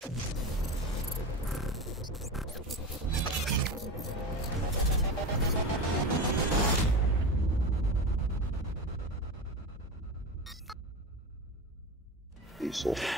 Diesel,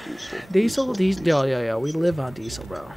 diesel, Diesel, diesel. Yeah, yeah, yeah. We live on diesel, bro.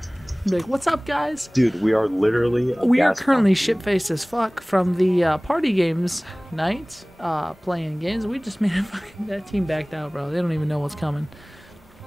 Like, what's up, guys? Dude, we are literally. We are currently shit faced as fuck from the uh, party games night, uh, playing games. We just made a fucking that team backed out, bro. They don't even know what's coming.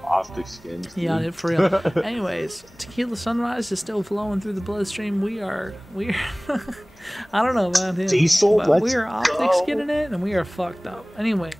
Optic skins. Yeah, dude. it for real. Anyways, tequila sunrise is still flowing through the bloodstream. We are, we are. I don't know about him. Diesel, but let's we are optics go. skinning it, and we are fucked up. Anyway,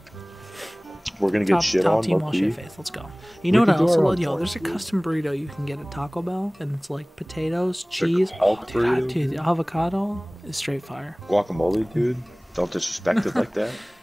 We're gonna get shit top on. team key. shit face. Let's go. You know what I also love? Yo, there's a custom burrito you can get at Taco Bell, and it's like potatoes, cheese. Oh, dude, burrito, dude? avocado is straight fire. Guacamole, dude. Don't disrespect it like that,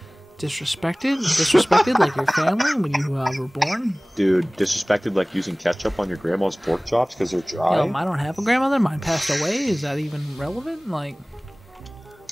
Disrespected, disrespected like your family when you uh, were born. dude. Disrespected like using ketchup on your grandma's pork chops because they're dry. Yo, I don't have a grandmother. Mine passed away. Is that even relevant? Like,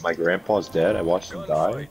My grandpa's dead. I watched him die.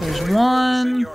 there's one.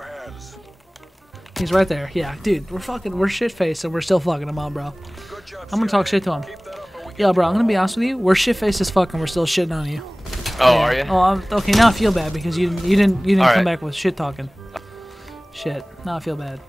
He's right there. Yeah, dude, we're fucking, we're shit faced and we're still fucking him up, bro. I'm gonna talk shit to him. Yo, bro, I'm gonna be honest with you. We're shit faced as fuck and we're still shitting on you. Oh, are you? Oh, I'm, okay. Now I feel bad because you didn't, you didn't, you didn't All come right. back with shit talking. Shit. Now I feel bad.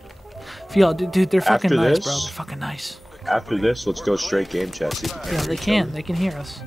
Yo, dude, dude they're fucking After nice, this- bro. They're fucking nice. After this, let's go straight game chat. See if we can Yeah, hear they each can. other. They can hear us.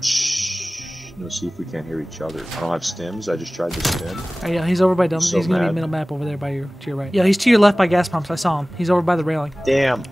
Shh. Let's see if we can't hear each other. I don't have stims. I just tried to stim. Oh, yeah, he's over by Dumb. So he's gonna be middle map over there by your to your right. Yeah, he's to your left by gas pumps. I saw him. He's over by the railing. Damn.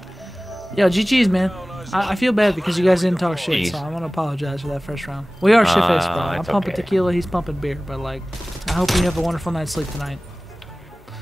Yo, GG's, man. I, I feel bad because you guys didn't talk shit, so I want to apologize for that first round. We are shit faced, bro. Ah, I'm pumping okay. tequila. He's pumping beer, but like, I hope you have a wonderful night's sleep tonight.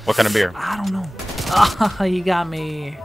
What kind of beer? I don't know. Ah, you got me.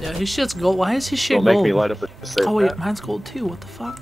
Yeah, his shit's gold. Why is his shit Don't make me light up a safe oh wait, bet. mine's gold too. What the fuck?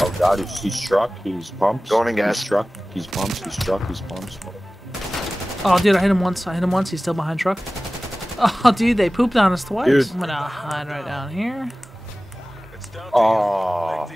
Oh god, he's, he's struck. He's pumped. Going in He's struck. He's pumped. He's struck. He's pumped. Oh, dude, I hit him once. I hit him once. He's still behind truck. Oh, dude, they pooped on us twice. Dude. I'm gonna hide right down here. Oh.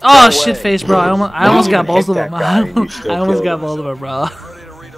Oh, way. shit face, bro. I almost, I almost got both of them. that guy and you still I almost got both of them, bro.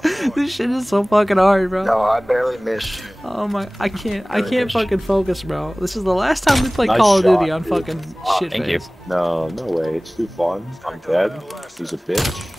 this shit is so fucking hard, bro. No, I barely missed. Oh my, I can't, I can't fish. fucking focus, bro. This is the last time we play Nice Call of shot, Duty on dude. fucking shit Thank you. No, no way. It's too fun. I'm dead. He's a bitch.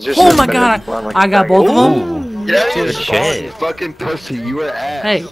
Just Oh my god, run like I, a I got faggot. both of them. Yeah, Dude, you're you fucking pussy. You were ass. Hey,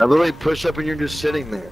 I literally push up and you're just sitting there.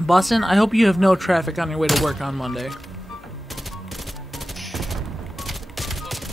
Boston, I hope you have no traffic on your way to work on Monday.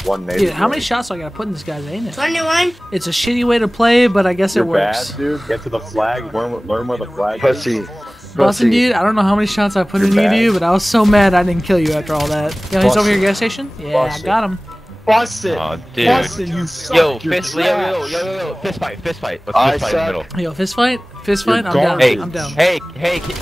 One nade. Dude, how many shots do I gotta put in this guy's ain't it? 21. It's a shitty way to play, but I guess You're it works. bad, dude. Get to the flag. Learn, learn where the flag is. Pussy. Bussin, Pussy. dude, I don't know how many shots I put You're in you, bad. dude, but I was so mad I didn't kill you after all that. Yo, he's over here, Bussin'. gas station? Yeah, I got him. Bust it. Oh, dude. Bust it, you suck. Yo, fist, yo, yo, yo, yo, yo, fist fight, fist fight. Let's I fist fight in the middle. Yo, fist fight? Fist You're fight? I'm down. Hey, I'm down. hey, hey. ki-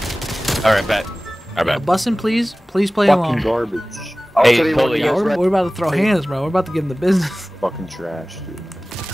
All right, bet. All right, Yo, bet. Bussin, please, please play Fucking along. garbage. I'll Hey, totally, what, Yeah, you guys we're, we're about to throw hands, bro. We're about to get in the business. Fucking trash, dude.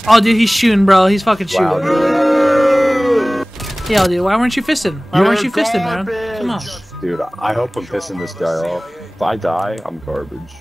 Oh, dude, he's shooting, bro. He's fucking shooting. Wow, dude. Yeah, dude, why weren't you fisting? Why You're weren't you fisting, man? Come on. Dude, I hope I'm pissing this guy off. If I die, I'm garbage.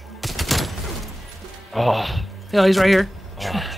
Oh, Yeah, he's right here.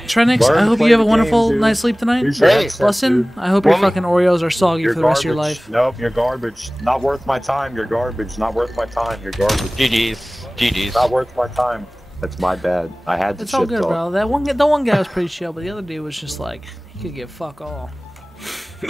Trenix, Learn I hope you have a wonderful game, night's sleep tonight. Here's your Hey, headset, Bussin, dude. I hope your fucking Oreos are soggy You're for the rest of your life. Nope, you're garbage. Not worth my time. You're garbage. Not worth my time. You're garbage. GG's, GG's. Not worth my time. That's my bad. I had to It's all shit good, talk. bro. That one, guy- the one guy was pretty chill, but the other dude was just like, he could get fuck all.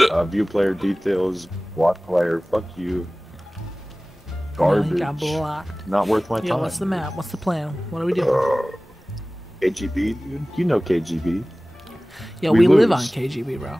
Uh, view player details. Block player. Fuck you. And then he Garbage. got blocked. Not worth my time. Yo, what's the map? What's the plan? What are we doing? KGB, dude. You know KGB. Yeah, we we, live on. KGB, bro.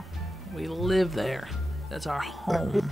We live there. That's our home.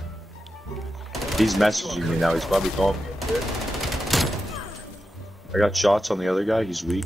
He's messaging me now. He's probably calling me. I got shots on the other guy. He's weak.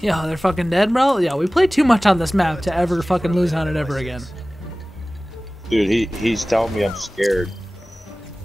Yeah, they're fucking dead, bro. Yeah, we play too much on this map to ever fucking lose on it ever again. Dude, he he's telling me I'm scared.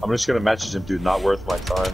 I'm just gonna message him, dude. Not worth my time.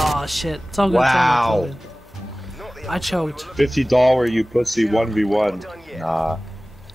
Oh shit, it's all good. Wow. It's all good. It's all good. I choked. Fifty dollar, you pussy. One v one. Nah,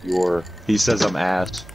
you're. He says I'm ass.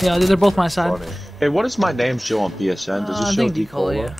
Yeah, they're both my side. Funny. Hey, what does my name show on PSN? Does Uh, it show think Decola, Decola? yeah.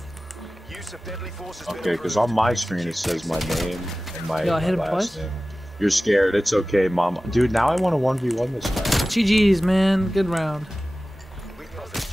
Okay, because on my screen it says my name and my, Yo, I my hit him last twice. name. You're scared. It's okay, mom. Dude, now I want a 1v1 this guy. GG's, man. Good round.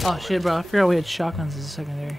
Oh shit, bro. I forgot we had shotguns as a secondary.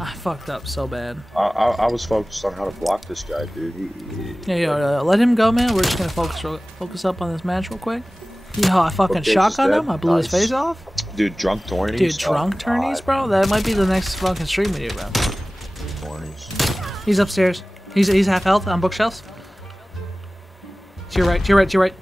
I fucked up so bad. I, I, I was focused on how to block this guy, dude. He, he, Yeah, yo, uh, let him go, man. We're just gonna focus real- focus up on this match real quick. Yo, I fucking Okay, shotgun him. I blew his face off. dude, drunk tourneys. Dude, drunk oh, turnies, bro. That might be the next fucking stream we do, bro. tourneys. He's upstairs. He's he's half health on bookshelves. To your right. To your right. To your right.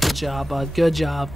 Good job, bud. Good job.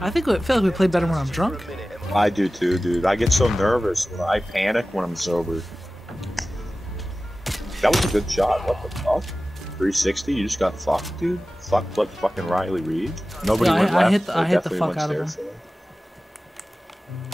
I think we I feel like we played better when I'm drunk. I do too, dude. I get so nervous when I panic when I'm sober. That was a good shot. What the fuck? 360? You just got fucked, dude. Fucked like fucking Riley Reid. Nobody Yeah, went I left. hit the- I They hit the definitely fuck went out of him. stairs.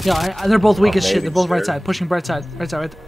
Yeah, I, I, they're both weak Oh, as shit. They're both right side, pushing right side, right side, right. There.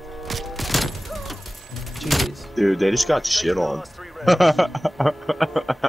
Jeez. Dude, they just got shit on.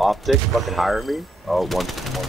Optic, fucking hire me. Oh, one, one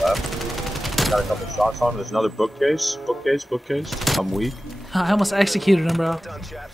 left. Got a couple shots on. him. There's another bookcase. Bookcase, bookcase. I'm weak. I almost executed him, bro.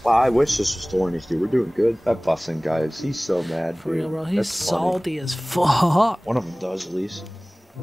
Wow, I wish this was Thorny's, dude. We're doing good. That busing guy is, he's so mad, For dude. real, bro. He's That's funny. salty as fuck. One of them does, at least.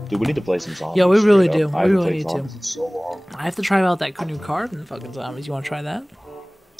Dude, we need to play some zombies. Yeah, we really do. up. We really need to. in so long. I have to try out that new card in the fucking zombies. You want to try that?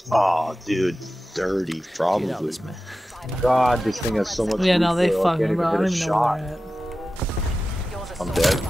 Oh, dude, dirty, probably. this man. God, this thing has so much. Yeah, no, they fucking, bro. I don't even know where shot. they're at. I'm dead.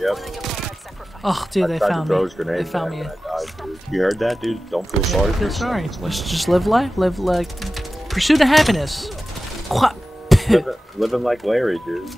Yep. Oh, dude, I they found me. They found me. back and I died, dude. You heard that, dude? Don't feel sorry. For feel sorry. When- Just, live life. Live like pursuit of happiness. Qua- living, living like Larry, dude.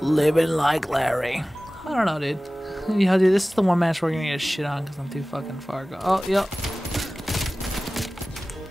Living like Larry. I don't know, dude. Yeah, dude, this is the one match we're gonna get shit on because I'm too fucking far. Go- oh, yep.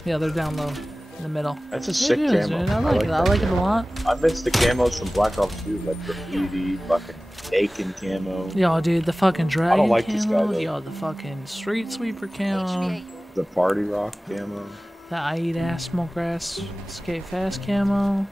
Yeah, they're down low in the middle. That's a sick is, camo. dude. I like it. I that like it a lot. I miss the camos from Black Ops 2, like graffiti, fucking bacon camo, Yo, dude, the fucking dragon like this guy, camo. though. Yo, the fucking street sweeper camo. the party rock camo. The I eat ass smoke grass skate fast camo.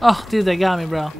Oh, dude, they got me, bro.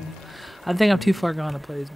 I think I'm too far gone to play. these.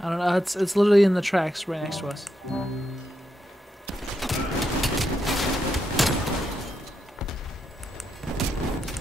I don't know. It's it's literally in the tracks right next to us.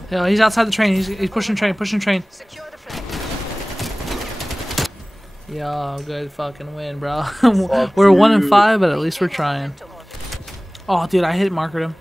Yo, he's outside the train. He's, he's pushing train, pushing train. Yo, good fucking win, bro. we're one and you. five, but at least we're trying. Oh, dude, I hit markered him.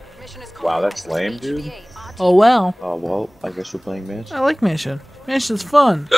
Wow, that's lame, dude. Oh well. Oh, well, I guess we're playing Mansion. I like Mission. Mission's fun.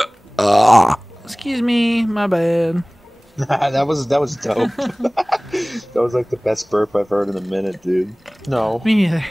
Excuse me, my bad. that was that was dope. that was like the best burp I've heard in a minute, dude. No, Me neither.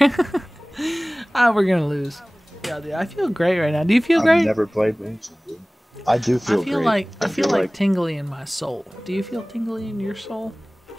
ah, we're gonna lose. Yeah, dude, I feel great right now. Do you feel great? I've never played Mansion, dude. I do feel. I feel, feel great. like I feel like tingly in my soul. Do you feel tingly in your soul?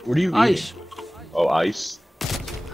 what are you Ice. eating? Oh, ice.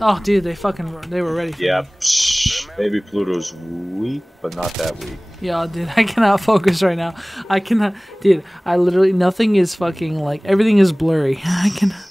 Oh, dude, they fucking they were ready. For Yeah, psh, maybe Pluto's weak, but not that weak. Yeah, dude, I cannot focus right now. I cannot, dude. I literally nothing is fucking like everything is blurry. I cannot.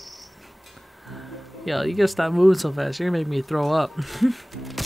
Yo, you gotta stop moving so fast. You're gonna make me throw up.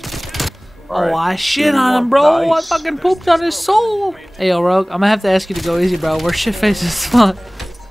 Alright, Oh, I shit dude, on him, bro. nice. I fucking pooped on his soul. Hey, yo, Rogue, I'm gonna have to ask you to go easy, bro. We're shit faced as fuck.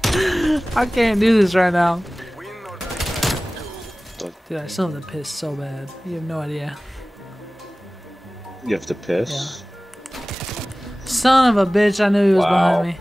I can't do this right now. Dude, I still have the piss so bad. You have no idea. You have to piss. Son of a bitch, I knew he was Wow. behind me.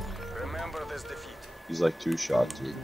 He's like two shots, dude.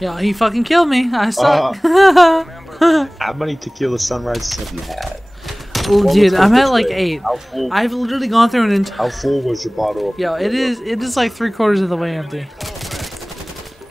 Yeah, he fucking killed me. I suck. Uh-huh. How many tequila sunrises have you had? Well, dude, I'm at like way. eight. I've literally gone through an entire. How full was your bottle? Yo, it is. It is like three quarters of the way empty.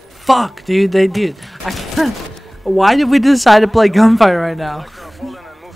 Fuck, dude. They did. I can't. Why did we decide to play gunfight right now?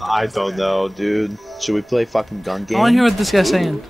I don't know, dude. Should we play fucking gun game? I want to hear what this guy's saying.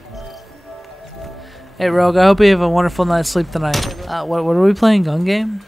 Hey, Rogue. I hope you have a wonderful night's sleep tonight. Uh, what? What are we playing? Gun game?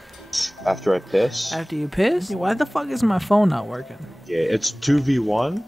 After I piss? After you piss? Why the fuck is my phone not working? Yeah, it's two v one.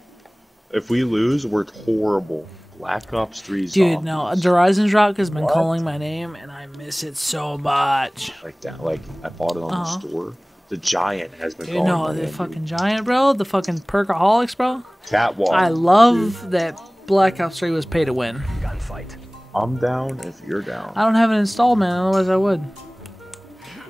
If we lose, we're horrible. Black Ops Three. Dude, no. Horizon's Rock has been What? calling my name, and I miss it so much. like that. Like I bought it on Uh-huh. the store. The Giant has been You calling know my the name, fucking giant, bro. The fucking perkaholics, bro. Catwalk. I dude. love that Black Ops 3 was pay to win. Gunfight. I'm down if you're down. I don't have it installed, man. Otherwise, I would.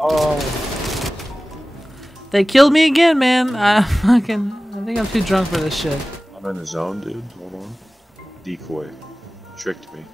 Oh, They killed me again, man. I fucking. I think I'm too drunk for this shit. I'm in the zone, dude. Hold on. Decoy. Tricked me.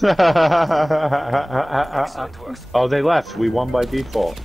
oh, they left. We won by default.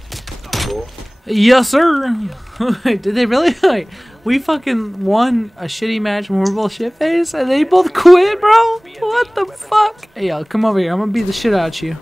Cool. Yes, sir. Did they really? Wait, we fucking won a shitty match when we were both shit faced, and they both quit, bro. What the fuck? Hey, yo, come over here. I'm gonna beat the shit out of you.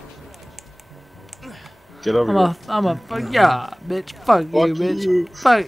Get over I'm here. a, I'm a fuck yeah, bitch. Fuck, Fuck you, bitch. you. Fuck.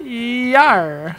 Yar.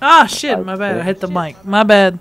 Ah, shit, my bad. I hit the mic. My bad.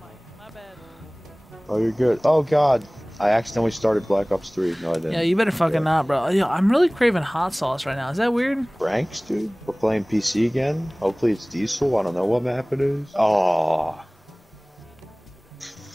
Oh, you're good. Oh, God. I accidentally started Black Ops 3. No, I didn't. Yeah, you better fucking not, bro. Yo, I'm really craving hot sauce right now. Is that weird? Ranks, dude. We're playing PC again. Hopefully it's Diesel. I don't know what map it is. Oh.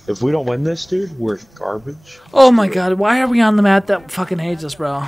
If we don't win this, dude, we're garbage. Oh my god, why are we on the map that fucking hates us, bro?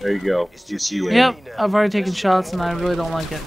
There you go. PC. Yep, I've already taken shots and I really don't like it.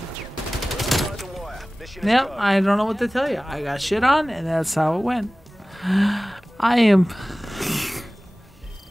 Yep, I don't know what to tell you. I got shit on and that's how it went. I am,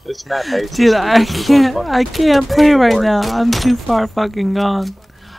This map hates dude. us, I can't. I can't play right now. I'm too far fucking gone.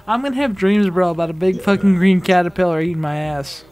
I'm gonna have dreams, bro, about a big fucking green caterpillar eating my ass.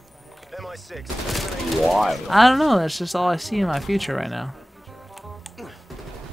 Why? I don't know. That's just all I see in my future right now.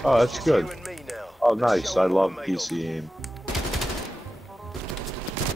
Oh, that's good. Oh, nice. I love PC aim.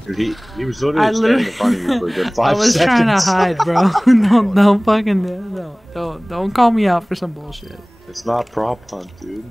Dude, he, he was literally I standing in front of you for a good I was seconds. trying to hide, bro. don't, don't fucking, no, don't, don't call me out for some bullshit. It's not prop hunt, dude.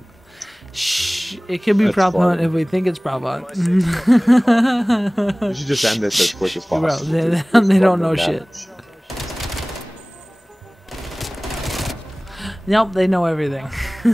Shh, it could be That's prop hunt if we think it's prop hunt. We should just end this as quick as Bro, possible. they- they don't know to shit. Nope, they know everything.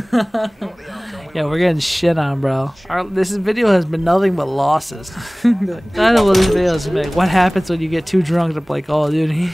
yeah, we're getting shit on, bro. Our, this video has been nothing but losses. the title of this video is like, what happens when you get too drunk to play Call of Duty?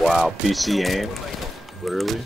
Wow, PC aim. Literally.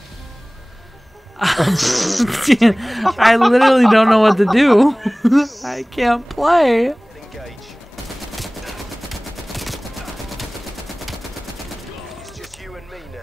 I literally don't know what to do. I can't play.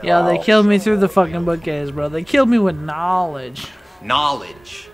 Yeah, they Wow. killed me through the fucking bookcase, bro. They killed me with knowledge. Knowledge.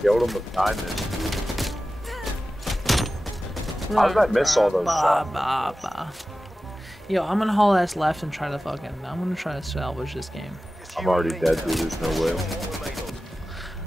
Killed him with kindness. How did I miss all those Bah, shots? bah, bah. Yo, I'm gonna haul ass left and try to fucking. I'm gonna try to salvage this game. I'm already dead, dude. There's no way.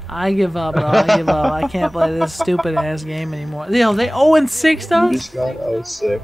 I give up, bro. I give up. I can't play this stupid ass game anymore. Yo, they 0 and 6 You though. just got 06.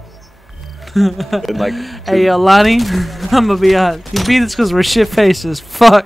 and like, Hey, yo, Lonnie, I'm gonna be honest. You beat us because we're shit faces. Fuck.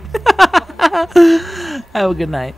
Have a good night.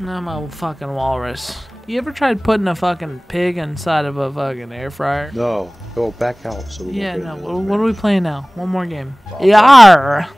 I'm a fucking walrus. You ever tried putting a fucking pig inside of a fucking air fryer? no, go back out. So we Yeah, no. What, what are we playing now? One more game. Yar.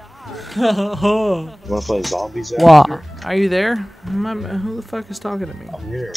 You wanna play zombies? After? Are you there? Who the fuck is talking to me? I'm here.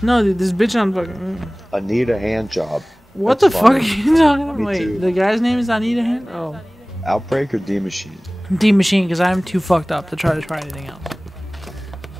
No, dude, this bitch on fucking. I need a hand job. What That's the fuck are you talking about? Wait, too. the guy's name is Anita Hand? Oh. Outbreak or Die Maschine? Die Maschine, because I'm too fucked up to try to try anything else.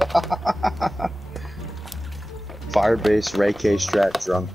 Firebase, Ray K, Strat, Drunk.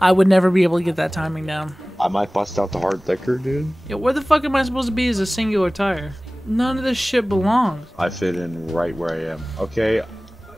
I would never be able to get that timing down. I might bust out the hard liquor, dude. Yo, where the fuck am I supposed to be as a singular tire? None of this shit belongs. I fit in right where I am. Okay,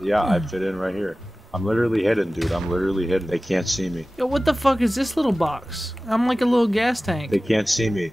yeah, I hmm. fit in right here. I'm literally hidden, dude. I'm literally hidden. They can't see me. Yo, what the fuck is this little box? I'm like a little gas tank. They can't see me.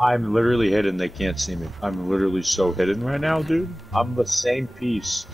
I'm literally hidden. They can't see me. I'm literally so hidden right now, dude. I'm the same piece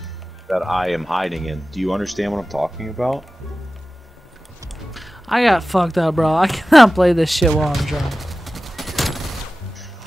that I am hiding in. Do you understand what I'm talking about? I got fucked up, bro. I cannot play this shit while I'm drunk.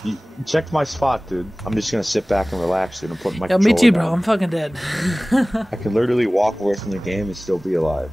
You, you my spot, dude. I'm just gonna sit back and relax, dude. I'm putting my Yo, me too, bro. down. I'm fucking dead. I can literally walk away from the game and still be alive.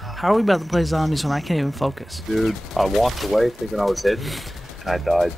How are we about to play zombies when I can't even focus? Dude, I walked away thinking I was hidden, and I died.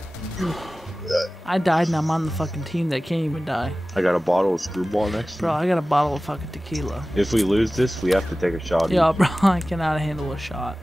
I died and I'm on the fucking team that can't even die. I got a bottle of screwball next to Bro. I got a bottle of fucking tequila. If we lose this, we have to take a shot. Yo, bro, I cannot handle a shot.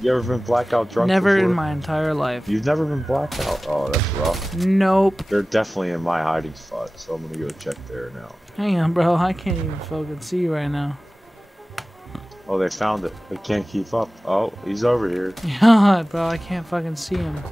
You ever been blackout drunk Never before? in my entire life. You've never been blackout? Oh, that's rough. Nope. They're definitely in my hiding spot, so I'm gonna go check there now. Hang on, bro. I can't even fucking see you right now. Oh, they found it. They can't keep up. Oh, he's over here. Yeah, bro. I can't fucking see him.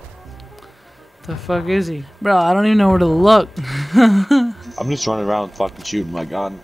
The fuck is he? Bro, I don't even know where to look. I'm just running around fucking shooting my gun.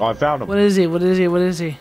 Oh, I found him. What is he? What is he? What is he?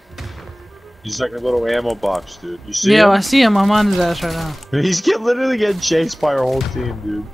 He's like a little ammo box, dude. You see Yeah, I see him. I'm on his ass right now. He's get, literally getting chased by our whole team, dude.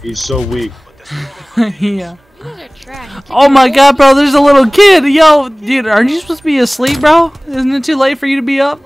He's so weak. yeah. Oh you guys are trash. Oh my god, bro, there's a little kid. Yo, dude, aren't you supposed to be asleep, bro? Isn't it too late for you to be up?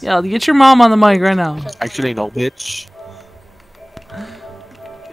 Yeah, get your mom on the mic right now. Actually, no, bitch.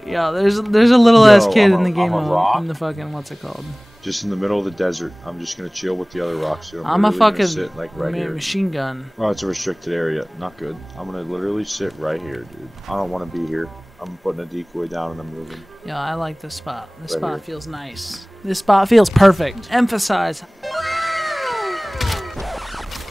Yeah, there's there's a little ass kid I'm in the game I'm a rock. In the fucking what's it called? Just in the middle of the desert. I'm just gonna chill with the other rocks. Dude. I'm a literally gonna fucking sit, like right ma- here. machine gun. Oh, it's a restricted area. Not good. I'm gonna literally sit right here, dude. I don't want to be here. I'm putting a decoy down and I'm moving. Yeah, I like this spot. This Right spot here. feels nice. This spot feels perfect. Emphasize.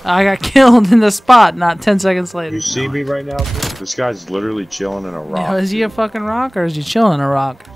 I got killed in the spot, not 10 seconds later. You see me right now? This guy's literally chilling in a rock. Yeah, is he a fucking rock or is he chilling in a rock?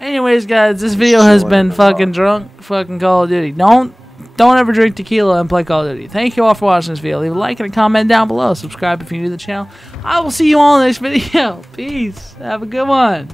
Anyways, guys, this video has been fucking rock. drunk, fucking Call of Duty. Don't don't ever drink tequila and play Call of Duty. Thank you all for watching this video. Leave a like and a comment down below. Subscribe if you're new to the channel. I will see you all in the next video. Peace. Have a good one.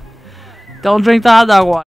Don't drink the hot dog water.